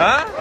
어?